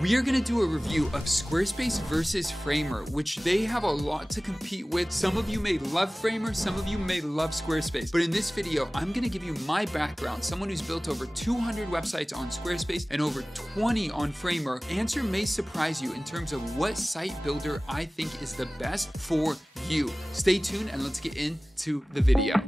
We are going to do a review of Squarespace versus Framer, which they have a lot to compete with. Some of you may love Framer, some of you may love Squarespace. But in this video, I'm going to give you my background, someone who's built over 200 websites on Squarespace and over 20 on Framer. Answer may surprise you in terms of what site builder I think is the best for you. Stay tuned and let's get into the video.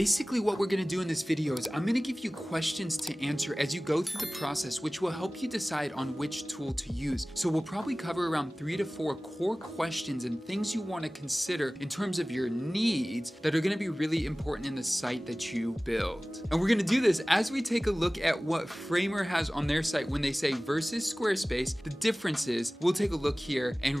Basically what we're gonna do in this video is I'm gonna give you questions to answer as you go through the process, which will help you decide on which tool to use. So we'll probably cover around three to four core questions and things you wanna consider in terms of your needs that are gonna be really important in the site that you build. And we're gonna do this as we take a look at what Framer has on their site when they say versus Squarespace, the differences. We'll take a look here and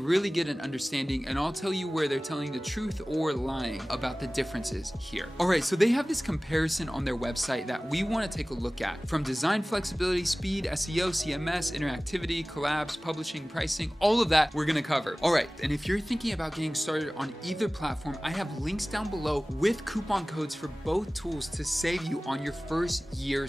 really get an understanding and I'll tell you where they're telling the truth or lying about the differences here. All right, so they have this comparison on their website that we want to take a look at from design flexibility, speed, SEO, CMS, interactivity, collabs, publishing, pricing, all of that we're going to cover. All right, and if you're thinking about getting started on either platform, I have links down below with coupon codes for both tools to save you on your first year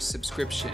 subscription.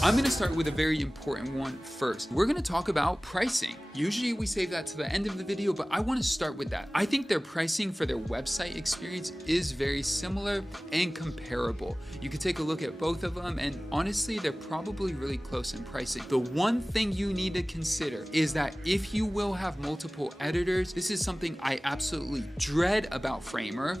I'm gonna start with a very important one first. We're gonna talk about pricing. Usually we save that to the end of the video, but I wanna start with that. I think their pricing for their website experience is very similar and comparable. You could take a look at both of them and honestly, they're probably really close in pricing. The one thing you need to consider is that if you will have multiple editors, this is something I absolutely dread about Framer.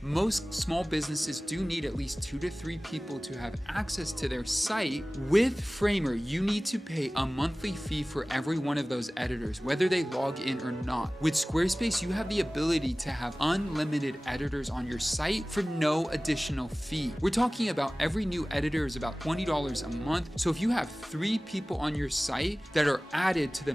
Most small businesses do need at least two to three people to have access to their site with Framer, you need to pay a monthly fee for every one of those editors, whether they log in or not. With Squarespace, you have the ability to have unlimited editors on your site for no additional fee. We're talking about every new editor is about $20 a month. So if you have three people on your site that are added to the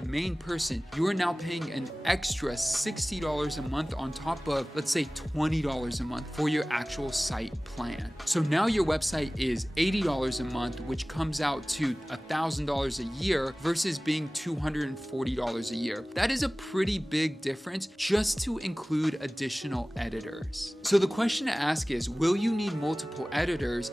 main person, you are now paying an extra $60 a month on top of, let's say, $20 a month for your actual site plan. So now your website is $80 a month, which comes out out to $1,000 a year versus being $240 a year. That is a pretty big difference just to include additional editors. So the question to ask is, will you need multiple editors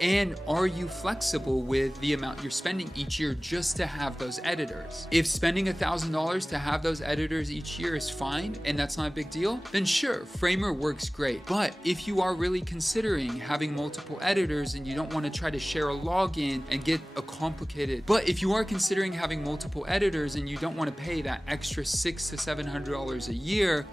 and are you flexible with the amount you're spending each year just to have those editors? If spending $1,000 to have those editors each year is fine and that's not a big deal, then sure, Framer works great. But if you are really considering having multiple editors and you don't want to try to share a login and get a complicated. But if you are considering having multiple editors and you don't want to pay that extra six to seven hundred dollars a year,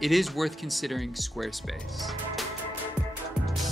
it is worth considering Squarespace.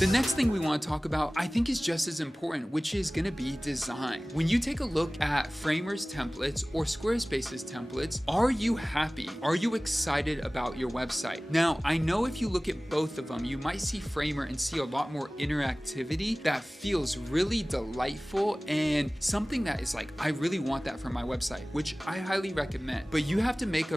The next thing we want to talk about, I think is just as important, which is going to be design. When you take a look at Framer's templates or Squarespace's templates, are you happy? Are you excited about your website? Now, I know if you look at both of them, you might see Framer and see a lot more interactivity that feels really delightful and something that is like, I really want that for my website, which I highly recommend. But you have to make a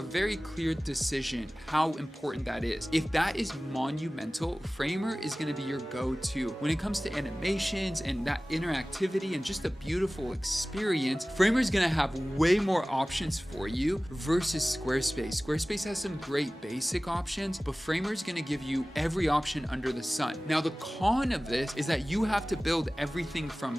very clear decision how important that is. If that is monumental, Framer is going to be your go-to. When it comes to animations and that interactivity and just a beautiful experience, Framer is gonna have way more options for you versus Squarespace. Squarespace has some great basic options, but Framer is gonna give you every option under the sun. Now the con of this is that you have to build everything from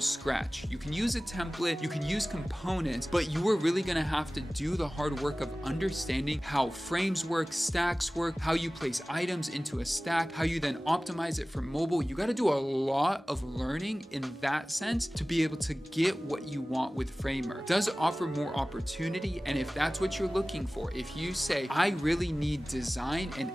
scratch. You can use a template, you can use components, but you are really gonna have to do the hard work of understanding how frames work, stacks work, how you place items into a stack, how you then optimize it for mobile you got to do a lot of learning in that sense to be able to get what you want with Framer. It does offer more opportunity. And if that's what you're looking for, if you say, I really need design and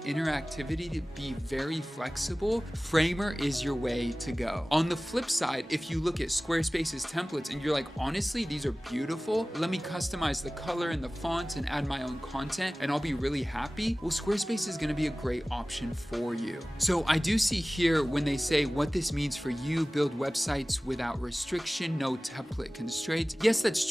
interactivity to be very flexible, Framer is your way to go. On the flip side, if you look at Squarespace's templates and you're like, honestly, these are beautiful. Let me customize the color and the font and add my own content and I'll be really happy. Well, Squarespace is going to be a great option for you. So I do see here when they say what this means for you, build websites without restriction, no template constraints. Yes, that's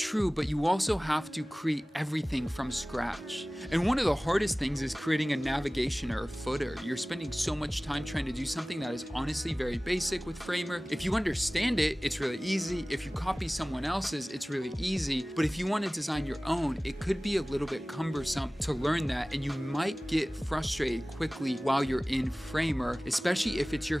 true, but you also have to create everything from scratch. And one of the hardest things is creating a navigation or a footer. You're spending so much time trying to do something that is honestly very basic with Framer. If you understand it, it's really easy. If you copy someone else's, it's really easy. But if you want to design your own, it could be a little bit cumbersome to learn that and you might get frustrated quickly while you're in Framer, especially if it's your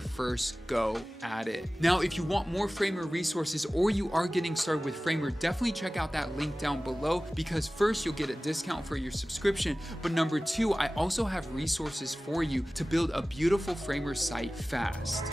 first first go at it. Now, if you want more Framer resources or you are getting started with Framer, definitely check out that link down below because first you'll get a discount for your subscription, but number two, I also have resources for you to build a beautiful Framer site fast.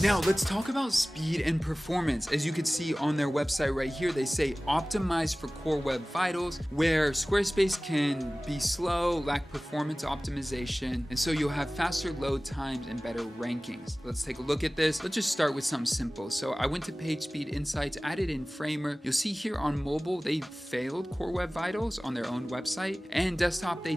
Now let's talk about speed and performance. As you can see on their website right here, they say optimize for core web vitals, where Squarespace can be slow, lack performance optimization, and so you'll have faster load times and better rankings. Let's take a look at this. Let's just start with something simple. So I went to PageSpeed Insights, added in Framer. You'll see here on mobile, they failed core web vitals on their own website, and desktop they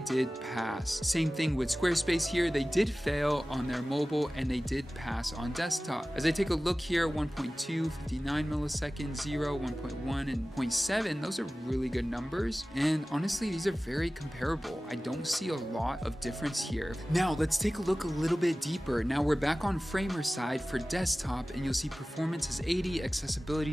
did pass. Same thing with Squarespace here, they did fail on their mobile and they did pass on desktop As I take a look here, 1.2, 59 milliseconds, 0, 1.1, and 0.7, those are really good numbers. And honestly, these are very comparable. I don't see a lot of difference here. Now, let's take a look a little bit deeper. Now we're back on Framer side for desktop, and you'll see performance is 80, accessibility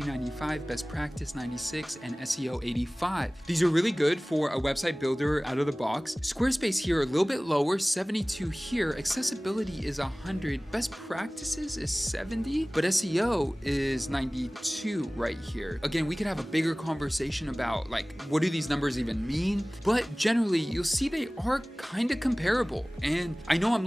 95, best practice 96, and SEO 85. These are really good for a website builder out of the box. Squarespace here a little bit lower, 72 here. Accessibility is 100. Best practices is 70, but SEO is 92 right here. Again, we could have a bigger conversation about like, what do these numbers even mean? But generally, you'll see they are kind of comparable. And I know I'm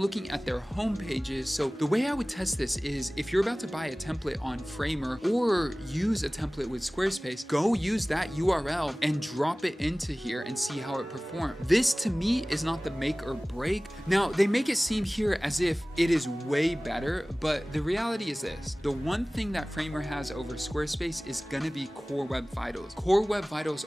looking at their home pages, so the way I would test this is if you're about to buy a template on Framer or use a template with Squarespace, go use that URL and drop it into here and see how it performs. This to me is not the make or break. Now, they make it seem here as if it is way better, but the reality reality is this. The one thing that Framer has over Squarespace is gonna be Core Web Vitals. Core Web Vitals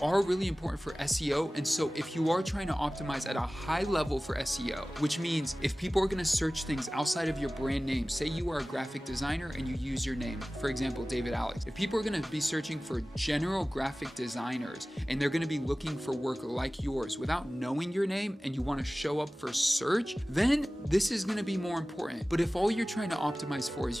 are really important for SEO, and so if you are trying to optimize at a high level for SEO, which means if people are gonna search things outside of your brand name, say you are a graphic designer and you use your name, for example, David Alex. If people are gonna be searching for general graphic designers and they're gonna be looking for work like yours without knowing your name and you wanna show up for search, then this is gonna be more important. But if all you're trying to optimize for is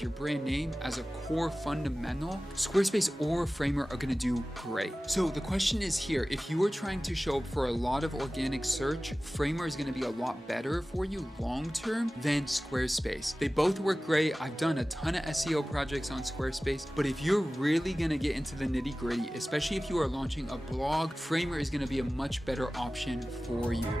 your brand name as a core fundamental, Squarespace or Framer are gonna do great. So the question is here, if you are trying to show up for a lot of organic search, Framer is gonna be a lot better for you long-term than Squarespace. They both work great. I've done a ton of SEO projects on Squarespace, but if you're really gonna get into the nitty gritty, especially if you are launching a blog, Framer is gonna be a much better option for you.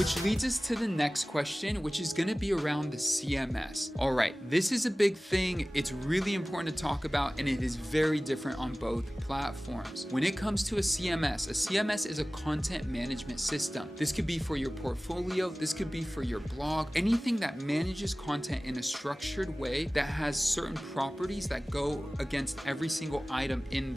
Which leads us to the next question, which is gonna be around the CMS. All right, this is a big thing. It's really important to talk about, and it is very different on both platforms. When it comes to a CMS, a CMS is a content management system. This could be for your portfolio, this could be for your blog, anything that manages content in a structured way that has certain properties that go against every single item in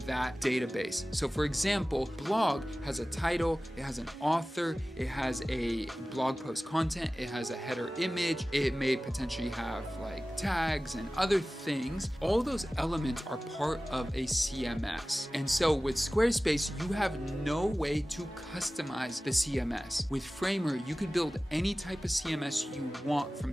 that database. So for example, blog has a title, it has an author, it has a blog post content, it has a header image, it may potentially have like tags and other things. All those elements are part of a CMS. And so with Squarespace, you have no way to customize the CMS. With Framer, you could build any type of CMS you want from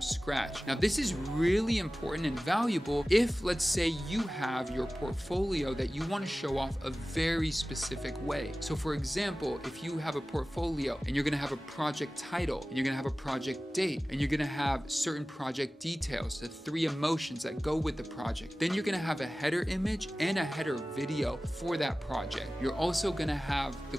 scratch. Now, this is really important and valuable if, let's say, you have your portfolio that you want to show off a very specific way. So, for example, if you have a portfolio and you're going to have a project title, and you're gonna have a project date, and you're gonna have certain project details, the three emotions that go with the project. Then you're gonna have a header image and a header video for that project. You're also gonna have the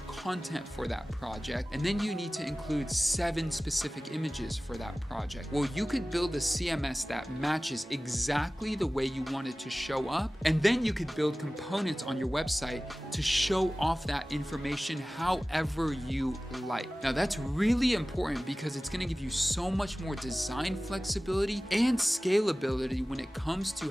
content for that project, and then you need to include seven specific images for that project. Well, you could build a CMS that matches exactly the way you want it to show up, and then you could build components on your website to show off that information however you like. Now, that's really important important because it's gonna give you so much more design flexibility and scalability when it comes to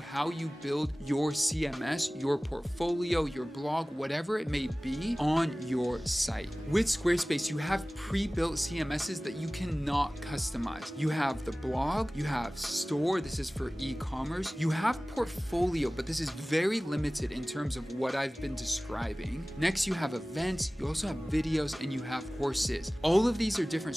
how you build your CMS, your portfolio, your blog, whatever it may be on your site. With Squarespace, you have pre-built CMSs that you cannot customize. You have the blog, you have store, this is for e-commerce. You have portfolio, but this is very limited in terms of what I've been describing. Next, you have events, you also have videos, and you have horses. All of these are different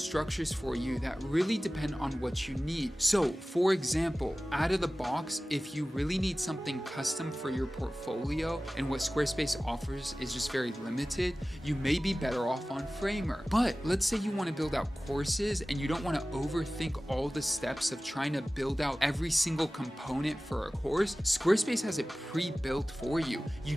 structures structures for you that really depend on what you need. So, for example, out of the box, if you really need something custom for your portfolio and what Squarespace offers is just very limited, you may be better off on Framer. But let's say you want to build out courses and you don't want to overthink all the steps of trying to build out every single component for a course. Squarespace has it pre-built for you. You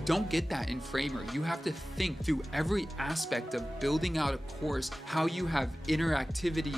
don't get that in Framer. You have to think through every aspect of building out a course, how you have interactivity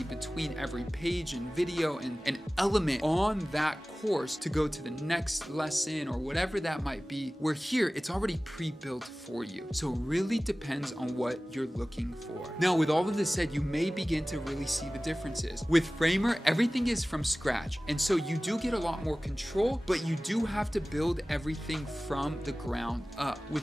between every page and video and an element on that course to go to the next lesson or whatever that might be. Where here, it's already pre-built for you. So it really depends on what you're looking for. Now, with all of this said, you may begin to really see the differences. With Framer, everything is from scratch. And so you do get a lot more control, but you do have to build everything from the ground up. With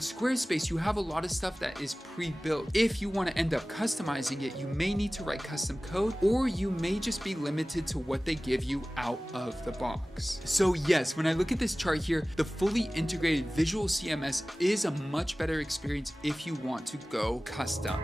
Squarespace, you have a lot of stuff that is pre-built. If you want to end up customizing it, you may need to write custom code, or you may just be limited to what they give you out of the box. So yes, when I look at this chart here, the fully integrated visual CMS is a much better experience if you want to go custom.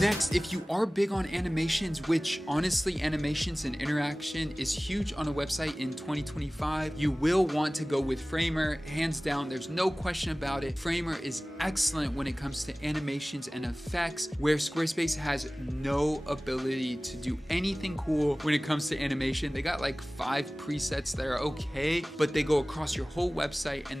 Next, if you are big on animations, which honestly animations and interaction is huge on a website in 2025, you will want to go with Framer. Hands down, there's no question about it. Framer is excellent when it comes to animations and effects, where Squarespace has no ability to do anything cool when it comes to animation. They got like five presets that are okay, but they go across your whole website and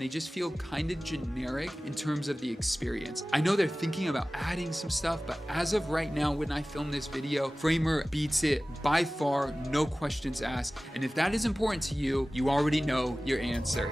they just feel kind of generic in terms of the experience. I know they're thinking about adding some stuff, but as of right now when I film this video, Framer beats it by far, no questions asked. And if that is important to you, you already know your answer.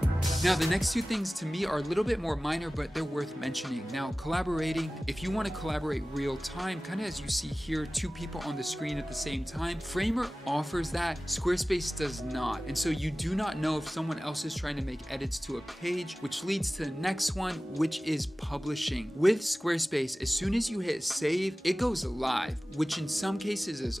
Now, the next two things to me are a little bit more minor, but they're worth mentioning. Now, collaborating, if you want to collaborate real time, kind of as you see here, two people on the screen at the same time, Framer offers that, Squarespace does not. And so you do not know if someone else is trying to make edits to a page, which leads to the next one, which is publishing. With Squarespace, as soon as you hit save, it goes live, which in some cases is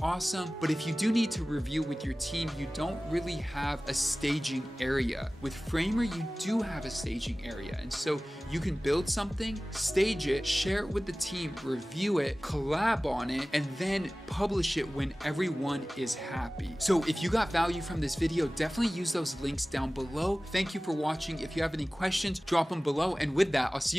awesome. But if you do need to review with your team, you don't really have a staging area. With Framer, you do have a staging area. And so you can build something, stage it, share it with the team, review it, collab on it, and then publish it when everyone is happy. So if you got value from this video, definitely use those links down below. Thank you for watching. If you have any questions, drop them below. And with that, I'll see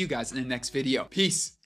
you guys in the next video. Peace.